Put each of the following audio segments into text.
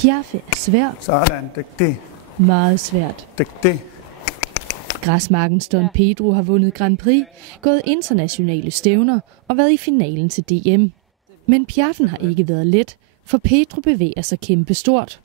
Piaffe er svært. Sådan, dygtig, Meget svært. dygtig. Græsmarkens Don Pedro har vundet Grand Prix, gået internationale stævner og været i finalen til DM. Men Piaffen har ikke været let, for Pedro bevæger sig kæmpe stort.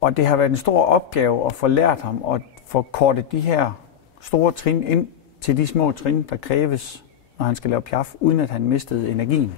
Og det har været en stor opgave at få lært ham at få kortet de her store trin ind til de små trin, der kræves, når han skal lave piaf, uden at han mistede energien.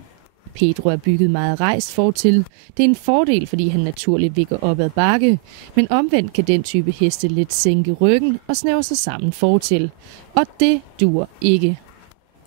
Pedro er bygget meget rejst fortil. Det er en fordel, fordi han naturligt vikker op ad bakke. Men omvendt kan den type heste let sænke ryggen og snæve sig sammen fortil. Og det dur ikke.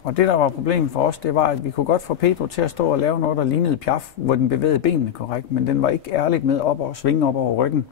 Og det, der var problemet for os, det var, at vi kunne godt få Pedro til at stå og lave noget, der lignede piaf, hvor den bevægede benene korrekt, men den var ikke ærligt med op og svinge op over ryggen.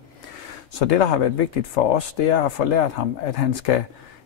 Så det, der har været vigtigt for os, det er at få lært ham, at han skal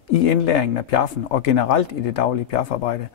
i indlæringen af piaffen og generelt i det daglige piafarbejde,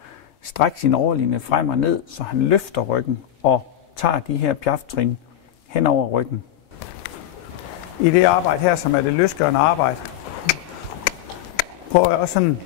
strække sin overlinje frem og ned, så han løfter ryggen og tager de her piaftrin hen over ryggen. I det arbejde her, som er det løsgørende arbejde, prøver jeg også sådan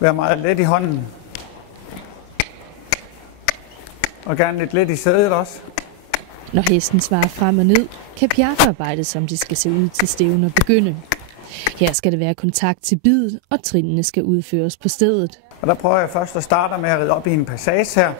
være meget let i hånden. Og gerne lidt let i sædet også. Når hesten svarer frem og ned, kan piafarbejdet, som det skal se ud til stævner, begynde. Her skal der være kontakt til bidet, og trinene skal udføres på stedet. Og der prøver jeg først at starte med at ride op i en passage her,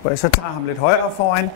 hvor jeg så tager ham lidt højere foran.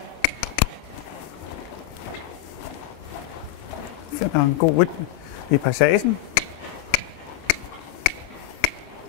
Finder en god rytme i passagen.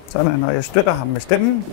Sådan, når jeg støtter ham med stemmen,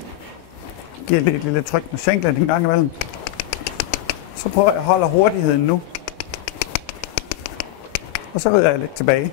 giver lidt et lille tryk med sænklen en gang imellem. Så prøver jeg at holde hurtigheden nu. Og så rider jeg lidt tilbage.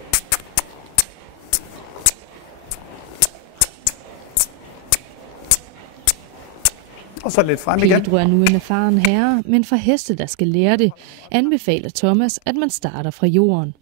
Og så lidt frem igen. Pedro er nu en erfaren herre, men for heste, der skal lære det, anbefaler Thomas, at man starter fra jorden.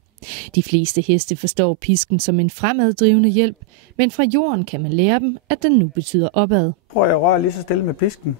De fleste heste forstår pisken som en fremaddrivende hjælp, men fra jorden kan man lære dem, at den nu betyder opad. prøver jeg at røre lige så stille med pisken.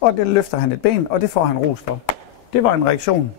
Og det løfter han et ben, og det får han ros for. Det var en reaktion.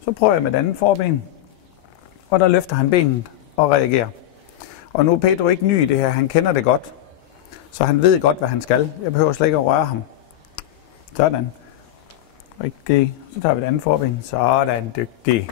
Så prøver jeg med det andet forben, og der løfter han benet og reagerer. Og nu er Pedro ikke ny i det her, han kender det godt. Så han ved godt, hvad han skal. Jeg behøver slet ikke at røre ham. Sådan. Rigtig. Så tager vi det andet forben. Sådan, dygtig.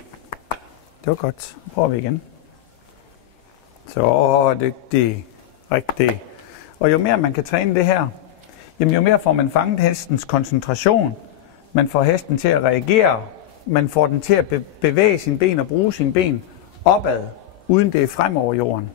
Det var godt. Så prøver vi igen. Så dygtig. Rigtig. Og jo mere man kan træne det her, jamen jo mere får man fanget hestens koncentration. Man får hesten til at reagere. Man får den til at bevæge sine ben og bruge sine ben opad, uden det er frem over jorden.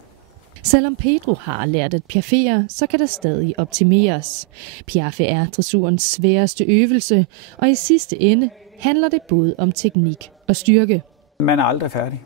Selvom Pedro har lært at piaffere, så kan der stadig optimeres. Piaffe er dressurens sværeste øvelse, og i sidste ende handler det både om teknik og styrke. Man er aldrig færdig.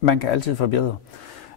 Man kan altid forbedre.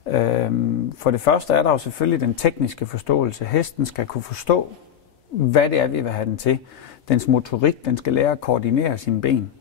Øhm, for det første er der jo selvfølgelig den tekniske forståelse. Hesten skal kunne forstå, hvad det er, vi vil have den til. Dens motorik, den skal lære at koordinere sine ben.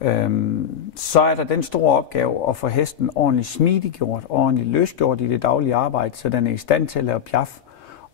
Øhm, Så er der den store opgave at få hesten ordentligt smidiggjort, ordentligt løsgjort i det daglige arbejde, så den er i stand til at lave piaf.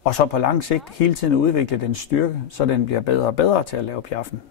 Og så på lang sigt hele tiden udvikle den styrke, så den bliver bedre og bedre til at lave piaffen.